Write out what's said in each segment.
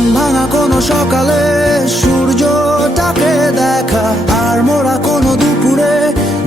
ঘুম না কোনো সকালে, সূর্যটাকে দেখা আর মোরা কোনো দুপুরে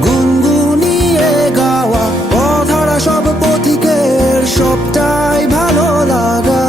গুনগুনিয়ে গাওয়া। অধরা সব পথিকের সবটাই ভালো লাগা।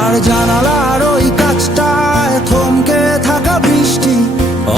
আর জানালার ওই কাজটায় থমকে থাকা বৃষ্টি,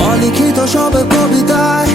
অলিখিত সব কবিতায়